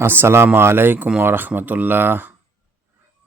আসসালামু আলাইকুম রহমতুল্লাহ।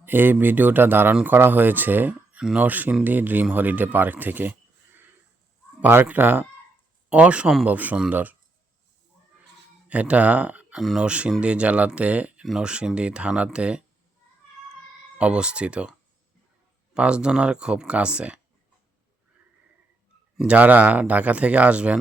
এই ভিডিওটা ধারণ করা হয়েছে নরসিংদী ড্রিম হলিডে পার্ক থেকে। পার্কটা অসম্ভব সুন্দর। এটা নরসিংদী জেলাতে, নরসিংদী থানাতে অবস্থিত। পাঁচদোনার খুব কাছে। যারা ঢাকা থেকে আসবেন,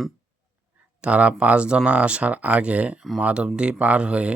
তারা পাঁচদোনা আসার আগে মাধবদী পার হয়ে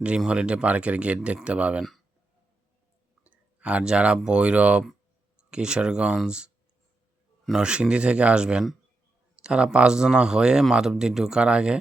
ড্রিম হলিডে পার্কের গেট দেখতে পাবেন। আর যারা ভৈরব, কিশোরগঞ্জ, নরসিংদী থেকে আসবেন, তারা পাঁচজনা হয়ে মাধবদী ঢুকার আগে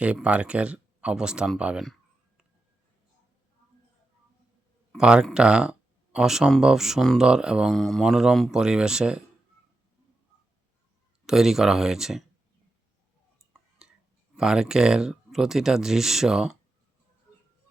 এই পার্কের অবস্থান পাবেন। পার্কটা অসম্ভব সুন্দর এবং মনোরম পরিবেশে তৈরি করা হয়েছে। পার্কের প্রতিটা দৃশ্য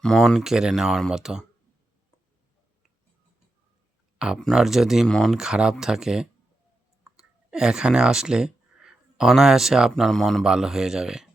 মন কেড়ে নেওয়ার মতো। আপনার যদি মন খারাপ থাকে, এখানে আসলে অনায়াসে আপনার মন ভালো হয়ে যাবে।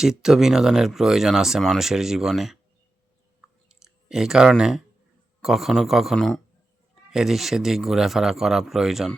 চিত্ত বিনোদনের প্রয়োজন আছে মানুষের জীবনে। এই কারণে কখনো কখনো এদিক সেদিক ঘোরাফেরা করা প্রয়োজন।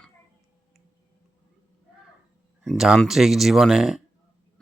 যান্ত্রিক জীবনে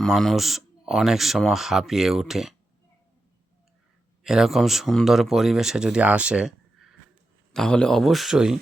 মানুষ অনেক সময় হাঁপিয়ে ওঠে এরকম সুন্দর পরিবেশে যদি আসে, তাহলে অবশ্যই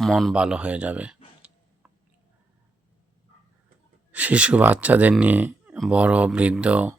মন ভালো হয়ে যাবে। শিশু বাচ্চাদের নিয়ে, বড়, বৃদ্ধ,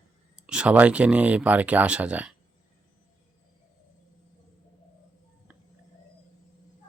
সবাইকে নিয়ে এই পার্কে আসা যায়।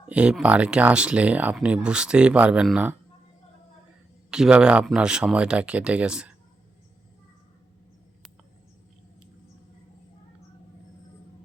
এই পার্কে আসলে আপনি বুঝতেই পারবেন না কীভাবে আপনার সময়টা কেটে গেছে।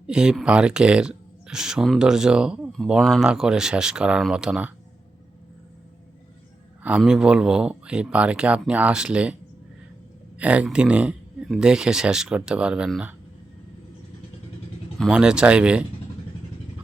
এই পার্কের সৌন্দর্য বর্ণনা করে শেষ করার মতো না। আমি বলব, এই পার্কে আপনি আসলে একদিনে দেখে শেষ করতে পারবেন না। মনে চাইবে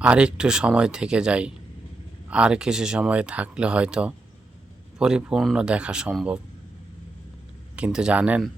আর একটু সময় থেকে যাই। আর কিছু সময় থাকলে হয়তো পরিপূর্ণ দেখা সম্ভব। কিন্তু জানেন,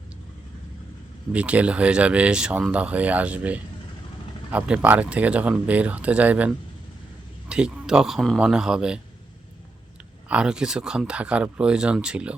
বিকেল হয়ে যাবে, সন্ধ্যা হয়ে আসবে। আপনি পার্ক থেকে যখন বের হতে যাইবেন, ঠিক তখন মনে হবে আরও কিছুক্ষণ থাকার প্রয়োজন ছিল।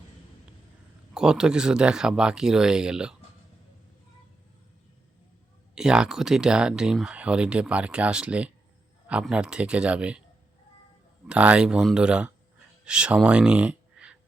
কত কিছু দেখা বাকি রয়ে গেল। এই আকুতিটা ড্রিম হলিডে পার্কে আসলে আপনার থেকে যাবে। তাই বন্ধুরা, সময় নিয়ে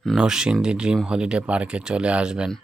নরসিংদী ড্রিম হলিডে পার্কে চলে আসবেন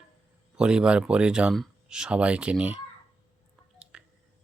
পরিবার পরিজন সবাইকে নিয়ে।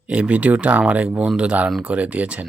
এই ভিডিওটা আমার এক বন্ধু ধারণ করে দিয়েছেন।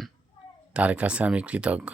তার কাছে আমি কৃতজ্ঞ।